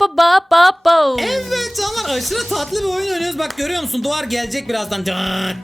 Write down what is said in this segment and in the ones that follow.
ba ba ba ba. Evet canlar aşırı tatlı bir oyun oynuyoruz. Bak görüyor musun? Duvar gelecek birazdan. Dıt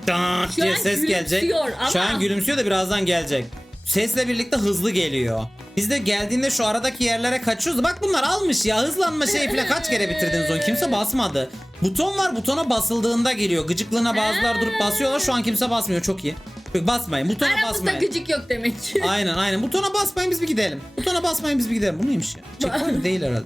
dıt diye ses gelecek. gülümsüyor Şu ama- an gülümsüyor da birazdan gelecek. Sesle birlikte hızlı geliyor. Biz de geldiğinde şu aradaki yerlere kaçıyoruz. Bak bunlar almış ya. Hızlanma şey falan kaç kere bitirdiniz onu? Kimse basmadı. Buton var. Butona basıldığında geliyor. Gıcıklığına bazılar durup basıyorlar. Şu an kimse basmıyor. Çok iyi. Yok, Basmayın. Butona Aramızda basmayın. gıcık yok demek ki. Aynen aynen. Butona basmayın biz bir gidelim. Butona basmayın biz bir gidelim. Bu neymiş ya? Checkpoint değil herhalde.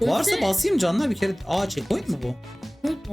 Varsa basayım canlar bir kere. Aa checkpoint mi bu?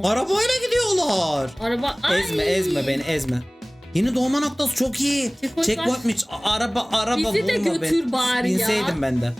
Arabayla gidiyorlar. Araba ay. Ezme ezme beni ezme. Yeni doğma noktası çok iyi. Checkpoint Checkpointmiş. A- Araba araba Bizi de vurma götür beni. bari ya. Binseydim ben de.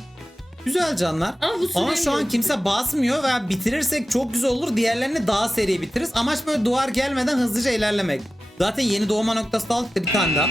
Güzel canlar. Ama bu Ama şu an kimse basmıyor ve bitirirsek çok güzel olur. Diğerlerini daha seri bitiririz. Amaç böyle duvar gelmeden hızlıca ilerlemek. Zaten yeni doğma noktası aldık da bir tane daha.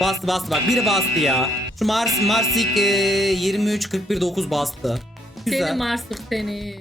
Bastı bastı bak biri bastı ya. Şu Mars Marsik e, 23 41 9 bastı. Güzel. Seni Marslık seni.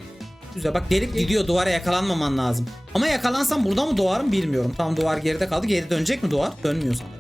Güzel bak gelip gidiyor duvara yakalanmaman lazım. Ama yakalansam burada mı doğarım bilmiyorum. Tamam duvar geride kaldı. Geri dönecek mi duvar? Dönmüyor sanırım.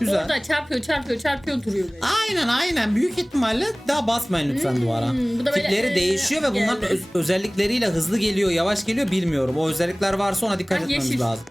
Güzel. Orada çarpıyor çarpıyor çarpıyor duruyor böyle. Aynen aynen büyük ihtimalle daha basmayın lütfen Hmm, duvara. bu da böyle, Tipleri ee, değişiyor ve bunların geldi. öz- özellikleriyle hızlı geliyor yavaş geliyor bilmiyorum. O özellikler varsa ona dikkat Ha, etmemiz yeşil. lazım.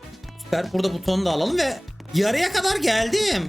Süper burada butonu da alalım ve yarıya kadar geldim.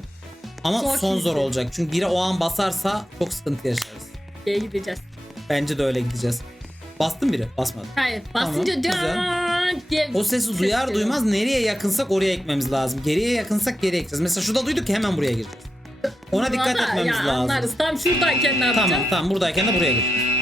Ama Zor son zor kesin. olacak. Çünkü biri o an basarsa çok sıkıntı yaşarız. Şeye gideceğiz. Bence de öyle gideceğiz. Bastın biri basmadı. Hayır basınca Tamam, güzel. can diye O sesi ses duyar geliyor. duymaz nereye yakınsak oraya ekmemiz lazım. Geriye yakınsak geriye ekeceğiz. Mesela şurada duyduk ki hemen buraya gireceğiz. Ona dikkat Burada etmemiz ya, lazım. Anlarız. Tam şuradayken ne yapacağız? Tamam tamam buradayken de buraya gireceğiz.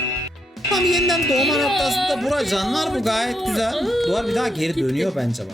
Tam yeniden doğma Geliyor, noktasında bura canlar bu gayet geliyor. güzel. Aa, Duvar bir daha geri gitti. dönüyor bence bak.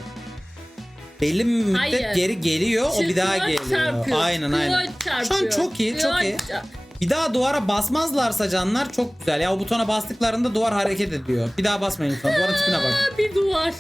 Belli bir müddet Hayır. geri geliyor o bir daha geliyor. çarpıyor, Aynen çıkıyor, aynen. Şu an çarpıyor, çok iyi çok iyi. çarp- Bir daha duvara basmazlarsa canlar çok güzel. Ya o butona bastıklarında duvar hareket ediyor. Bir daha basmayın lütfen. Duvarın tipine bak. Bir duvar.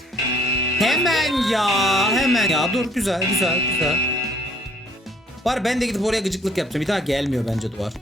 Hemen ya hemen ya dur güzel güzel güzel. Var ben de gidip oraya gıcıklık yapacağım. Bir daha gelmiyor bence duvar.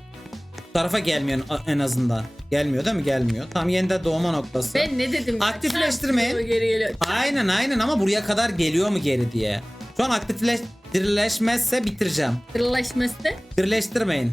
Bu tarafa gelmiyor en azından. Gelmiyor değil mi? Gelmiyor. Tam yeniden doğma noktası. Ben ne dedim? ya? Aktifleştirmeyin. Çarpıyor, Geri geliyor. Aynen aynen ama buraya kadar geliyor mu geri diye. Şu an aktifleşmezse bitireceğim. Kırılaşması. Birleştirmeyin.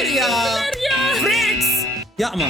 Hayır ya. ya. Frex. Yapma.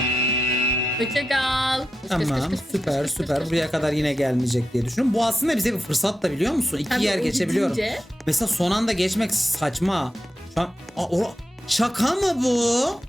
Hoşça kal. Kış, Tamam kış, kış, süper kış, kış, süper. kış, Buraya kadar yine gelmeyecek diye düşünüyorum. Bu aslında bize bir fırsat da biliyor musun? İki Tabii yer o geçebiliyorum. gidince- Mesela son anda geçmek saçma. Şu an Aa, ora- şaka mı bu?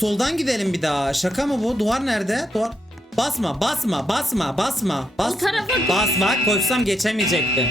Soldan gidelim bir daha. Şaka mı bu? Duvar nerede? Duvar Basma, basma, basma, basma. Bas. O tarafa- Basma, koşsam geçemeyecektim.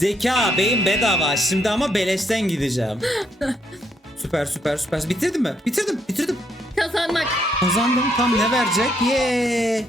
Zeka, beyin bedava. Şimdi ama beleşten gideceğim. süper, süper, süper. Bitirdim mi? Bitirdim, bitirdim. Kazanmak. Kazandım. Tam ne verecek? Yeee.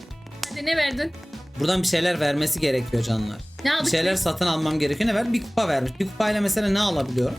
Hadi ne verdin? Buradan bir şeyler vermesi gerekiyor canlar. Ne Bir aldık? şeyler biz? satın almam gerekiyor. Ne ver? Bir kupa vermiş. Bir kupayla mesela ne alabiliyorum?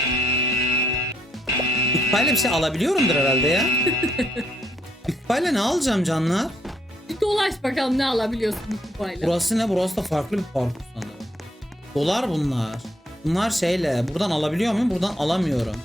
Bir kupayla bir şey alabiliyorumdur herhalde ya. bir kupayla ne alacağım canlar? Bir dolaş bakalım ne alabiliyorsun bu kupayla. Burası ne? Burası da farklı bir parkur sanırım. Dolar bunlar. Bunlar şeyle. Buradan alabiliyor muyum? Buradan alamıyorum.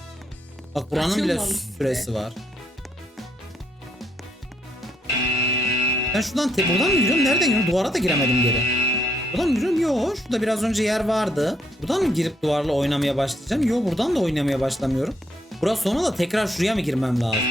Bak buranın bile Açılmamış süresi var. Ben şuradan te- buradan mı giriyorum? Nereden giriyorum? Duvara da giremedim geri. Buradan mı giriyorum? Yok. Şurada biraz önce yer vardı. Buradan mı girip duvarla oynamaya başlayacağım? Yok buradan da oynamaya başlamıyorum. Burası sonra da tekrar şuraya mı girmem lazım?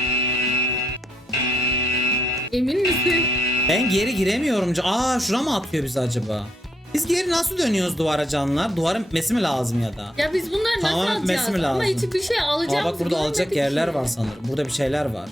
Emin misin? Ben geri giremiyorum. Aa şura mı atıyor bizi acaba? Biz geri nasıl dönüyoruz duvara canlar? Duvarın bitmesi mi lazım ya da? Ya biz bunları nasıl Tamam, alacağız? etmesi mi Ama lazım? hiçbir şey alacağımızı Aa bak burada alacak yerler ki. var sanırım. Burada bir şeyler var.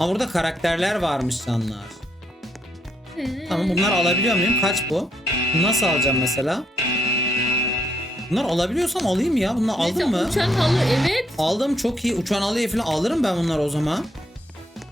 Ama burada karakterler varmış canlar. Hı. Tamam bunlar alabiliyor muyum? Kaç bu? Bunu Nasıl alacağım mesela? Bunlar alabiliyorsam alayım ya. Bunlar Mesela aldım mı? Uçan halı evet. Aldım çok iyi. Uçan alıya falan alırım ben bunları o zaman.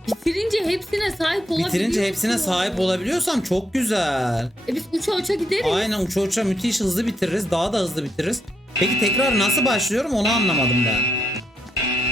Bitirince hepsine sahip olabiliyorsun. Bitirince hepsine sahip olabiliyorsam çok güzel. E biz uça uça gideriz. Aynen uça uça müthiş hızlı bitiririz. Daha da hızlı bitiririz. Peki tekrar nasıl başlıyorum onu anlamadım ben.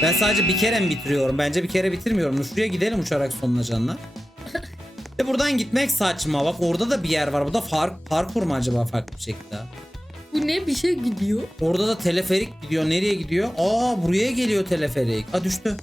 Ben sadece bir kere mi bitiriyorum? Bence bir kere bitirmiyorum. Şuraya gidelim uçarak sonuna canlar. Ve buradan gitmek saçma. Bak orada da bir yer var. Bu da fark, parkur mu acaba farklı bir şekilde? Bu ne bir şey gidiyor. Orada da teleferik gidiyor. Nereye gidiyor? Aa buraya geliyor teleferik. Aa düştü.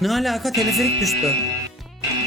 Ne alaka teleferik düştü.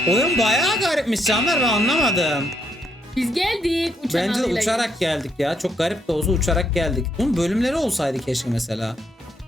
Oyun bayağı garipmiş canlar ben anlamadım. Biz geldik uçan Bence de uçarak geldik ya. Çok garip de olsa uçarak geldik. Bunun bölümleri olsaydı keşke mesela.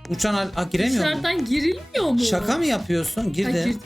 Uçan hal... Giremiyor mu? Dışarıdan girilmiyor mu? Şaka mı yapıyorsun? Ha, Girdim. girdim.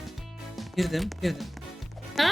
Girdim. Girdim. Ha?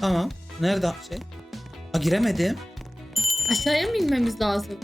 Tamam. Nerede şey? Ha giremedim. Aşağıya mı inmemiz lazım?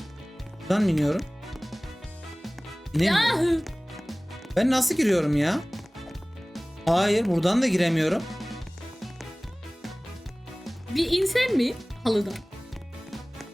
Buradan mı iniyorum? İnemiyorum. Yahu. Ben nasıl giriyorum ya? Hayır buradan da giremiyorum. Bir insen mi halıdan?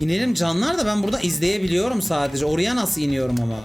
İnelim canlar da ben burada izleyebiliyorum sadece. Oraya nasıl iniyorum ama?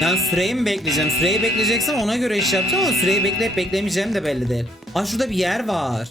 Yani süreyi mi bekleyeceğim? Süreyi bekleyeceksem ona göre iş yapacağım ama süreyi bekleyip beklemeyeceğim de belli değil. Aa şurada bir yer var.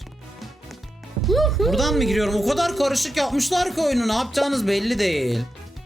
Buradan mı giriyorum? O kadar karışık yapmışlar ki oyunu. Ne yapacağınız belli değil.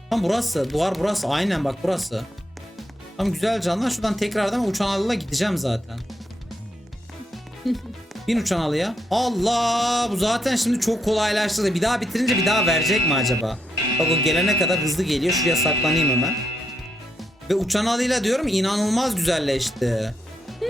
Tam burası. Duvar burası. Aynen bak burası. Tam güzel canlar. Şuradan tekrardan uçan gideceğim zaten. Bin uçan halıya. Allah! Bu zaten şimdi çok kolaylaştırdı. Bir daha bitirince bir daha verecek mi acaba? Bak o gelene kadar hızlı geliyor. Şuraya saklanayım hemen. Ve uçan halıyla diyorum inanılmaz güzelleşti.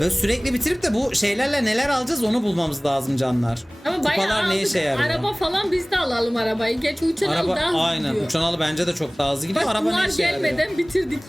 Ve sürekli bitirip de bu şeylerle neler alacağız onu bulmamız lazım canlar. Ama Kupalar ne aldık. işe yarıyor? Araba falan biz de alalım arabayı. Geç uçan Araba daha hızlı aynen. gidiyor. Uçan halı bence de çok daha hızlı gidiyor. Bak Araba bunlar işe yarıyor? gelmeden bitirdik.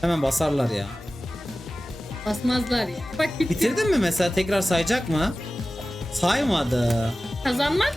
Hemen basarlar ya. Basmazlar ya. Bak bitti. Bitirdin mi mesela tekrar sayacak mı? Saymadı. Kazanmak?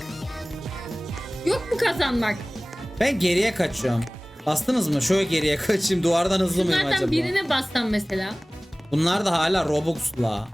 Yok mu kazanmak? Ben geriye kaçıyorum. Bastınız mı? Şöyle geriye kaçayım. Duvardan hızlı mıyım Bunlardan acaba? birine bassan mesela. Bunlar da hala Robux'la.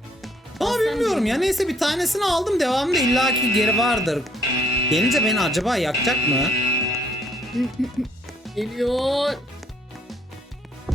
Ama bilmiyorum ya neyse bir tanesini aldım devamında illaki geri vardır. Gelince beni acaba yakacak mı? Geliyor.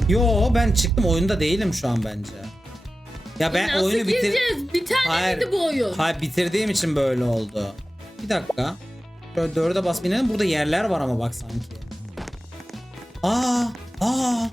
Yo ben çıktım oyunda değilim şu an bence. Ya ben Nasıl oyunu bitir... gireceğiz? Bir tane miydi bu oyun? Hayır bitirdiğim için böyle oldu. Bir dakika. Şöyle dörde bas binelim. Burada yerler var ama bak sanki. Aa, aa.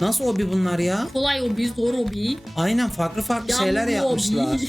Nasıl obi bunlar ya? Kolay o bir zor o bir. Aynen farklı farklı şeyler Yağmurlu yapmışlar. hobi.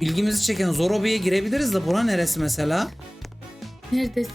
İlgimizi çeken Zorobi'ye girebiliriz de bura neresi mesela? Neredesin?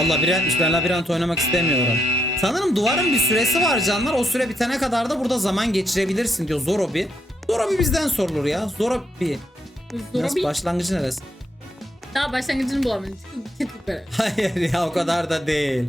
Allah labirent ben labirent oynamak istemiyorum. Sanırım duvarın bir süresi var canlar. O süre bitene kadar da burada zaman geçirebilirsin diyor Zorobi. Zorobi bizden sorulur ya. Zorobi. Zor Nasıl bir. başlangıcı neresi? Daha başlangıcını bulamadım. Hayır ya o kadar da değil.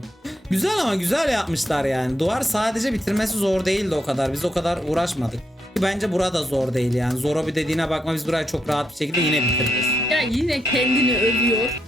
Güzel ama güzel yapmışlar yani. Duvar sadece bitirmesi zor değildi o kadar. Biz o kadar uğraşmadık. Bence burada zor değil yani. Zorobi dediğine bakma biz burayı çok rahat bir şekilde yine bitiririz. Ya yine kendini övüyor.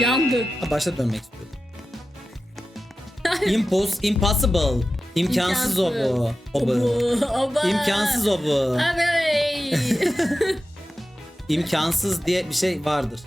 Yandın mı? Ha, başta dönmek istiyorum. Impos, impossible. İmkansız o bu. O bu. Oba. İmkansız o bu. Abey. İmkansız diye bir şey vardır.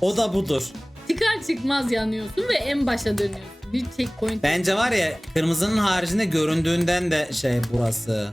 O da budur. Çıkar çıkmaz yanıyorsun ve en başa dönüyorsun. Bir checkpoint. Bence var ya kırmızının haricinde göründüğünden de şey burası.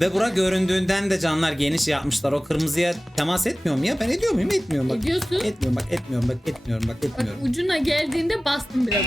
Ve bura göründüğünden de canlar geniş yapmışlar. O kırmızıya temas etmiyor mu ya? Ben ediyor muyum? Etmiyorum bak. Ediyorsun. Etmiyorum bak etmiyorum bak etmiyorum bak Bak etmiyorum. ucuna geldiğinde bastım biraz.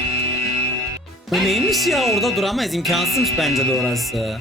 Bu neymiş ya orada duramayız. İmkansızmış bence de orası.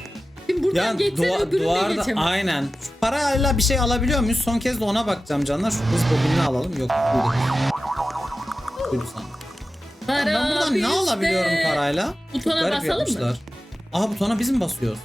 Şimdi buradan Ya geçsen dua- öbürüne duvarda geçemem. aynen. Şu parayla bir şey alabiliyor muyuz? Son kez de ona bakacağım canlar. Şu hız bobinini alalım. Yok buydu. Buydu sana. Para Ben buradan ne alabiliyorum parayla? Butona garip basalım mı? yapmışlar. Aha butona biz mi basıyoruz?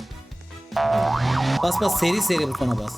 Bas bas seri seri butona bas.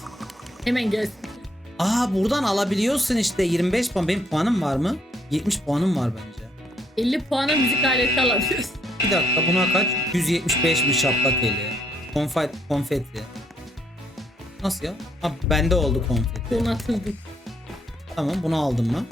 Hemen gelsin. Aa buradan alabiliyorsun işte 25 puan. Benim puanım var mı? 70 puanım var bence. 50 puana müzik aleti alabiliyorsun. Bir dakika buna kaç? 175 mi şaplak eli? Konfet, konfeti. Nasıl ya? Ha bende oldu konfeti. Donatıldı. Tamam bunu aldım mı?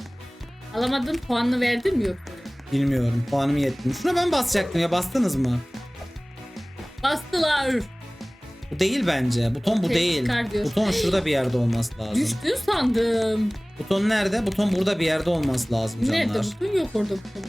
Alamadın puanını verdin mi yok? Bilmiyorum. Puanım yetti mi? Şuna ben basacaktım ya. Bastınız mı? Bastılar. Bu değil bence. Buton bu değil. çıkar diyorsun. Buton şurada bir yerde olması lazım. Düştün sandım. Buton nerede? Buton burada bir yerde olması lazım canlar. Nerede butun yok orada butun.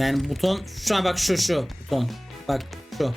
Yani buton şu an bak şu şu buton. Bak şu.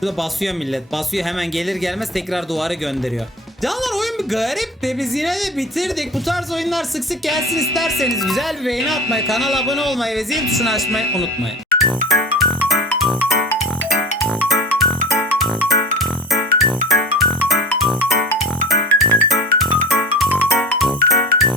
Şurada basıyor millet. Basıyor hemen gelir gelmez tekrar duvarı gönderiyor. Canlar oyun bir garip de biz yine de bitirdik. Bu tarz oyunlar sık sık gelsin isterseniz güzel bir beğeni atmayı, kanala abone olmayı ve zil tuşunu açmayı unutmayın.